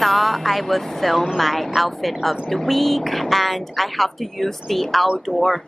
thought I would film my outfit of the week and I have to use the outdoor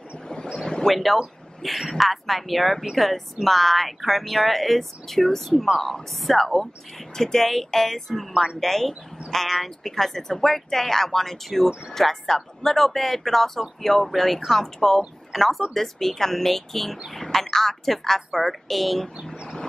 window as my mirror because my current mirror is too small. So today is Monday and because it's a work day I wanted to dress up a little bit but also feel really comfortable and also this week I'm making an active effort in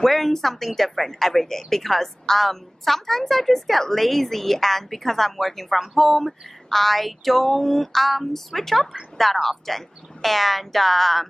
wearing something different every day because um, sometimes I just get lazy and because I'm working from home I don't um, switch up that often. And uh,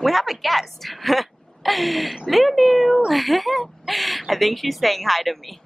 we have a guest. Lulu! I think she's saying hi to me.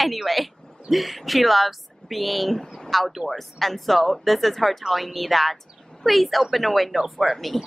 Anyway she loves being outdoors. And so this is her telling me that please open a window for me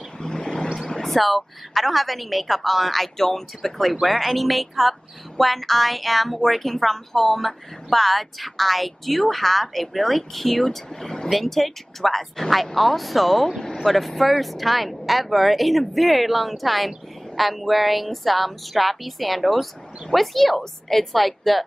so I don't have any makeup on. I don't typically wear any makeup when I am working from home, but I do have a really cute vintage dress. I also, for the first time ever in a very long time, I'm wearing some strappy sandals with heels. It's like the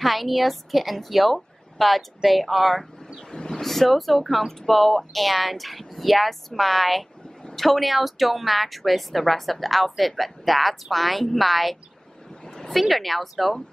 tiniest kitten heel, but they are so so comfortable and yes my toenails don't match with the rest of the outfit, but that's fine. My fingernails though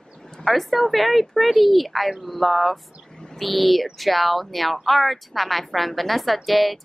are still very pretty. I love the gel nail art that my friend Vanessa did.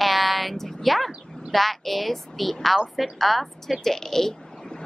And yeah, that is the outfit of today.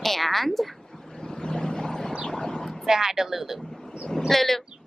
And say hi to Lulu. Lulu.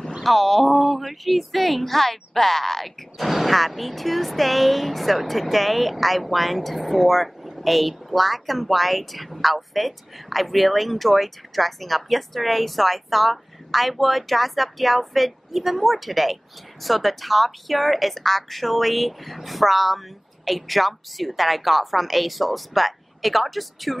Oh, she's saying hi back. Happy Tuesday. So today I went for a black and white outfit. I really enjoyed dressing up yesterday, so I thought I would dress up the outfit even more today. So the top here is actually from a jumpsuit that I got from ASOS, but it got just too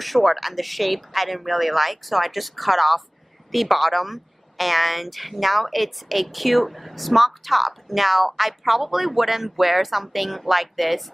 short and the shape I didn't really like, so I just cut off the bottom and now it's a cute smock top. Now, I probably wouldn't wear something like this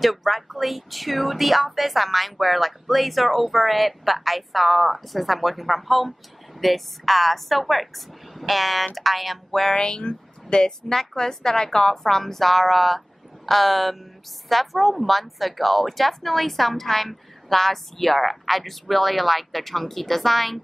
directly to the office. I might wear like a blazer over it, but I thought since I'm working from home, this uh, still works. And I am wearing this necklace that I got from Zara um, several months ago, definitely sometime last year. I just really like the chunky design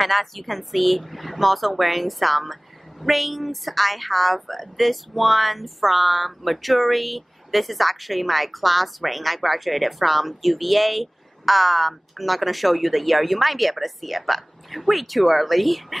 and as you can see I'm also wearing some rings. I have this one from Mejuri this is actually my class ring. I graduated from UVA um, I'm not gonna show you the year. You might be able to see it but way too early.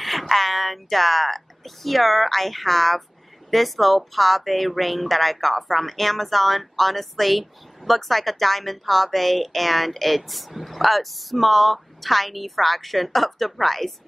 And uh, here I have this little pave ring that I got from Amazon. Honestly looks like a diamond pave and it's a small tiny fraction of the price.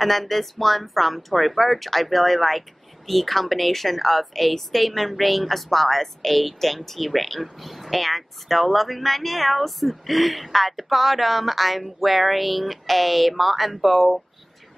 And then this one from Tory Burch I really like the combination of a statement ring as well as a dainty ring. And still loving my nails. At the bottom I'm wearing a Mont Bow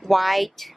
white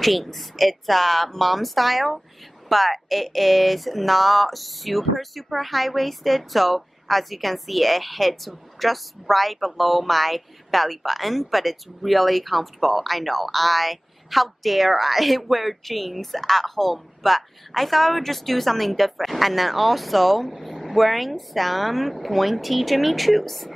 jeans. It's a uh, mom style but it is not super super high-waisted so as you can see it hits just right below my belly button but it's really comfortable. I know. I how dare I wear jeans at home but I thought I would just do something different. And then also wearing some pointy Jimmy Choo's.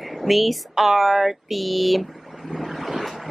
These are the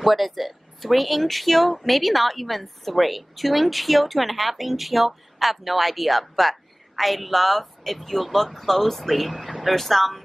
what is it? Three inch heel? Maybe not even three. Two inch heel two and a half inch heel? I have no idea, but I love if you look closely, there's some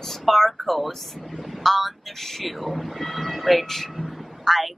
sparkles on the shoe, which I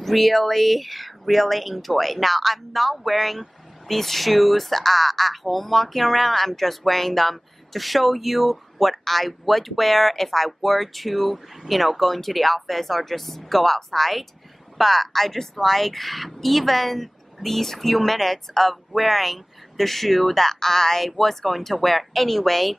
really, really enjoy. Now, I'm not wearing these shoes uh, at home walking around. I'm just wearing them to show you what I would wear if I were to, you know, go into the office or just go outside. But I just like, even these few minutes of wearing the shoe that I was going to wear anyway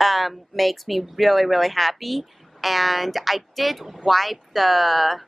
um, makes me really really happy. And I did wipe the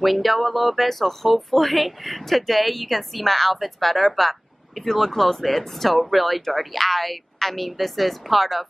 window a little bit so hopefully today you can see my outfits better but if you look closely it's still really dirty. I I mean this is part of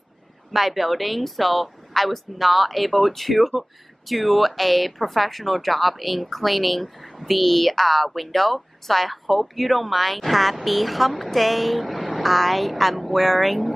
my building so I was not able to do a professional job in cleaning the uh, window. So I hope you don't mind. Happy hump day. I am wearing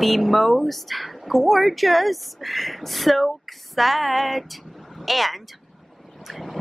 the most gorgeous silk set and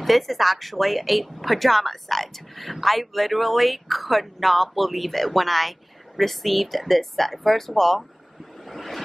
this is actually a pajama set. I literally could not believe it when I received this set. First of all,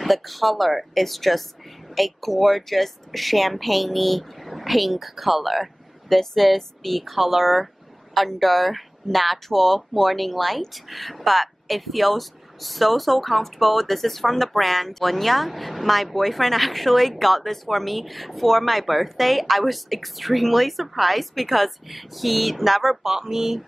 the color is just a gorgeous champagne pink color. This is the color under natural morning light, but it feels so so comfortable. This is from the brand Lunya my boyfriend actually got this for me for my birthday. I was extremely surprised because he never bought me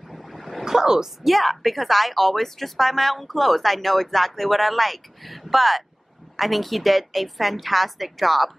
clothes. Yeah because I always just buy my own clothes. I know exactly what I like. But I think he did a fantastic job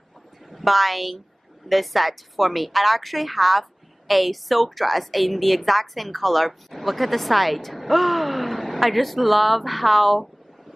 buying this set for me I actually have a silk dress in the exact same color. Look at the side. I just love how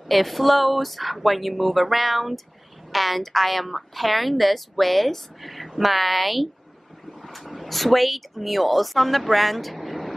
it flows when you move around and I am pairing this with my suede mules from the brand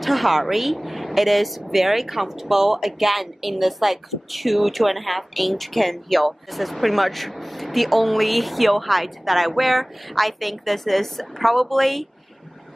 Tahari. It is very comfortable again in this like two two and a half inch can heel. This is pretty much the only heel height that I wear. I think this is probably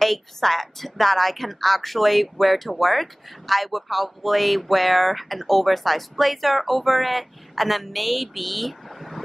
a set that I can actually wear to work. I would probably wear an oversized blazer over it and then maybe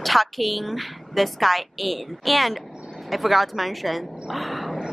tucking this guy in. And I forgot to mention,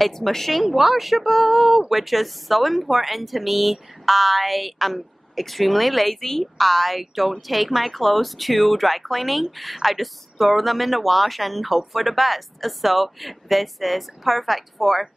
it's machine washable, which is so important to me. I am extremely lazy. I don't take my clothes to dry cleaning. I just throw them in the wash and hope for the best. So this is perfect for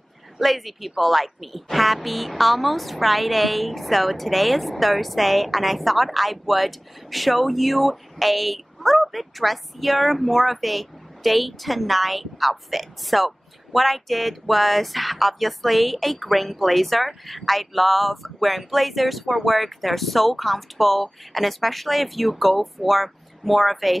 lazy people like me. Happy almost Friday. So today is Thursday and I thought I would show you a little bit dressier, more of a day to night outfit. So what I did was obviously a green blazer. I love wearing blazers for work. They're so comfortable and especially if you go for more of a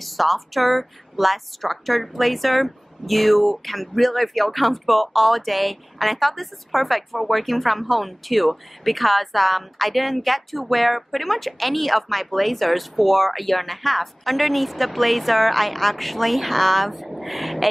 softer, less structured blazer, you can really feel comfortable all day and I thought this is perfect for working from home too because um, I didn't get to wear pretty much any of my blazers for a year and a half. Underneath the blazer I actually have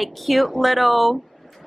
a cute little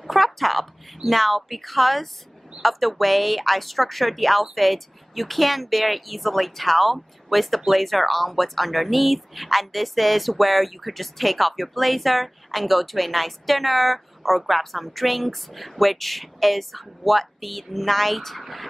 crop top. Now because of the way I structured the outfit, you can very easily tell with the blazer on what's underneath. And this is where you could just take off your blazer and go to a nice dinner or grab some drinks, which is what the night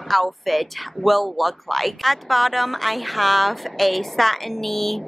outfit will look like. At the bottom, I have a satiny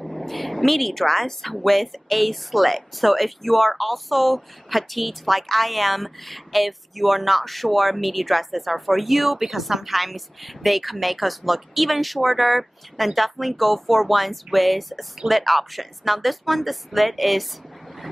midi dress with a slit. So if you are also petite like I am, if you are not sure midi dresses are for you because sometimes they can make us look even shorter, then definitely go for ones with slit options. Now this one, the slit is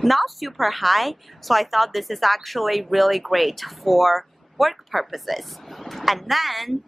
not super high, so I thought this is actually really great for work purposes. And then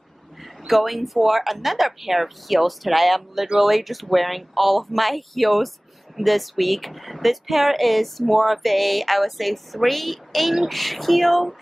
going for another pair of heels today. I'm literally just wearing all of my heels this week. This pair is more of a, I would say, 3 inch heel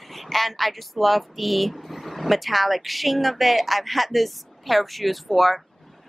and I just love the metallic sheen of it. I've had this pair of shoes for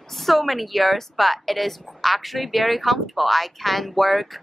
so many years but it is actually very comfortable. I can work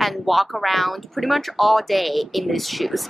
and walk around pretty much all day in these shoes.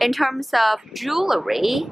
In terms of jewelry,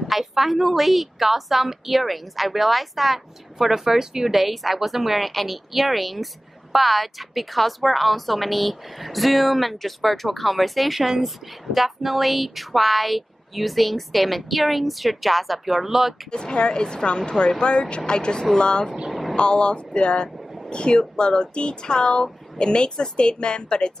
I finally got some earrings. I realized that for the first few days I wasn't wearing any earrings but because we're on so many Zoom and just virtual conversations, definitely try using statement earrings to jazz up your look. This pair is from Tory Burch. I just love all of the cute little detail. It makes a statement, but it's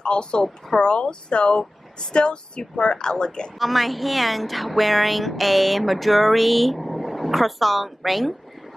also pearls, so still super elegant. On my hand, wearing a Mejuri croissant ring,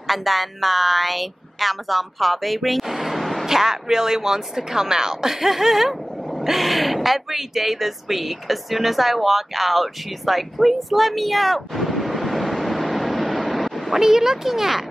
and then my Amazon Pave ring. Cat really wants to come out. Every day this week, as soon as I walk out, she's like, please let me out. What are you looking at?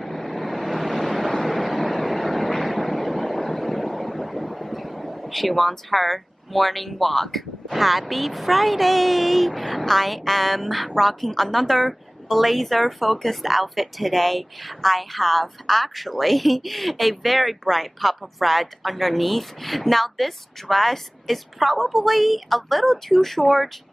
She wants her morning walk. Happy Friday! I am rocking another blazer focused outfit today. I have actually a very bright pop of red underneath. Now this dress is probably a little too short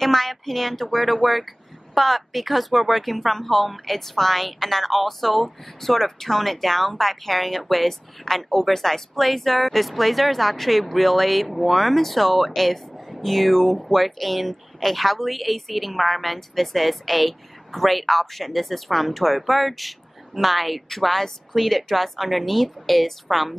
in my opinion to wear to work but because we're working from home it's fine and then also sort of tone it down by pairing it with an oversized blazer this blazer is actually really warm so if you work in a heavily AC environment this is a great option. This is from Tory Burch. My dress pleated dress underneath is from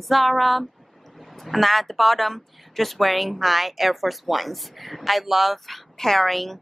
Zara. And at the bottom just wearing my Air Force Ones. I love pairing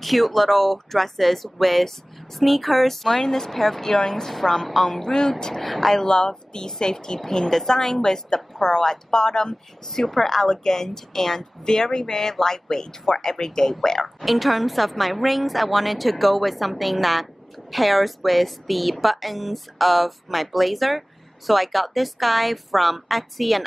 cute little dresses with sneakers. Wearing this pair of earrings from En Route. I love the safety pin design with the pearl at the bottom. Super elegant and very, very lightweight for everyday wear. In terms of my rings, I wanted to go with something that pairs with the buttons of my blazer. So I got this guy from Etsy and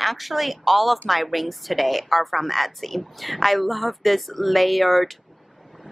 actually all of my rings today are from Etsy. I love this layered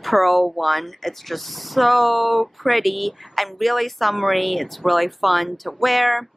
Pearl one. It's just so pretty and really summery. It's really fun to wear.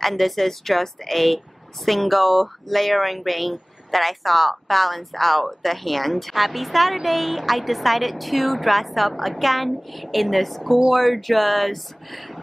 And this is just a single layering ring that I thought balanced out the hand. Happy Saturday! I decided to dress up again in this gorgeous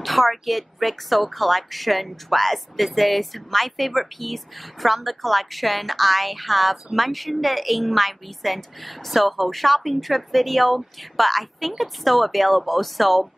Target Rixo collection dress. This is my favorite piece from the collection. I have mentioned it in my recent Soho shopping trip video, but I think it's still available. So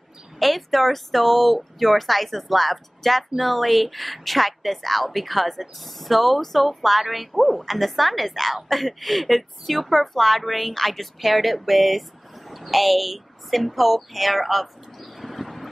if there are still your sizes left, definitely check this out because it's so, so flattering. Ooh, and the sun is out. it's super flattering. I just paired it with a simple pair of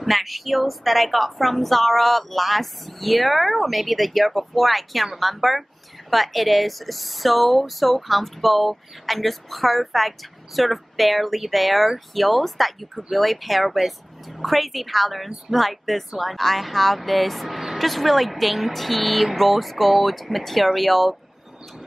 mesh heels that I got from Zara last year or maybe the year before, I can't remember. But it is so, so comfortable and just perfect sort of barely there heels that you could really pair with crazy patterns like this one. I have this just really dainty rose gold material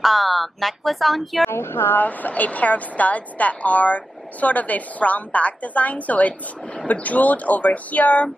um, necklace on here. I have a pair of studs that are sort of a front back design so it's bejeweled over here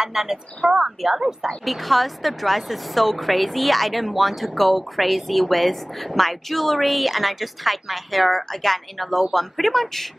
and then it's pearl on the other side. Because the dress is so crazy, I didn't want to go crazy with my jewelry and I just tied my hair again in a low bun pretty much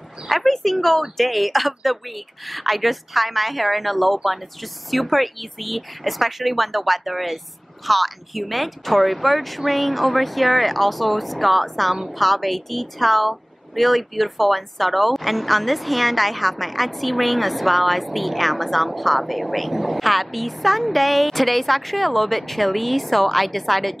every single day of the week. I just tie my hair in a low bun. It's just super easy, especially when the weather is hot and humid. Tory Burch ring over here. It also got some pave detail really beautiful and subtle. And on this hand, I have my Etsy ring as well as the Amazon Pave ring. Happy Sunday! Today's actually a little bit chilly, so I decided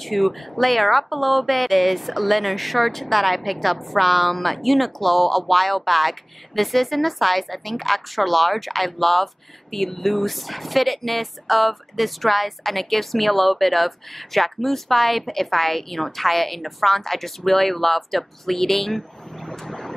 to layer up a little bit. This linen shirt that I picked up from Uniqlo a while back. This is in the size, I think, extra large. I love the loose fittedness of this dress and it gives me a little bit of Jack Jacquemus vibe if I, you know, tie it in the front. I just really love the pleating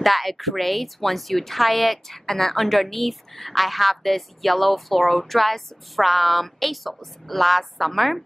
that it creates once you tie it. And then underneath I have this yellow floral dress from ASOS last summer.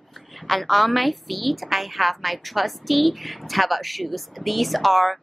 And on my feet I have my trusty Teva shoes. These are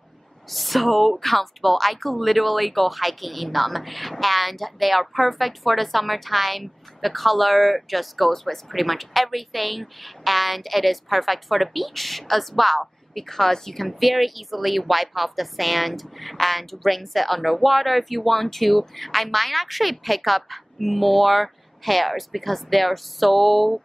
so comfortable. I could literally go hiking in them. And they are perfect for the summertime. The color just goes with pretty much everything. And it is perfect for the beach as well because you can very easily wipe off the sand and rinse it underwater if you want to. I might actually pick up more pairs because they're so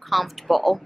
comfortable.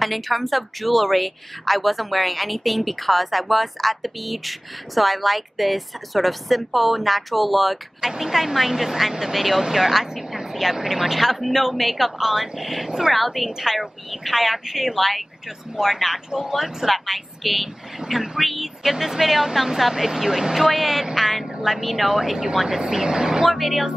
And in terms of jewelry, I wasn't wearing anything because I was at the beach. So I like this sort of simple, natural look. I think I might just end the video here. As you can see, I pretty much have no makeup on throughout the entire week. I actually like just more natural look so that my skin can breathe. Give this video a thumbs up if you enjoy it and let me know if you want to see more videos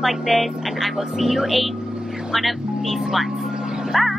like this and I will see you in one of these ones. Bye!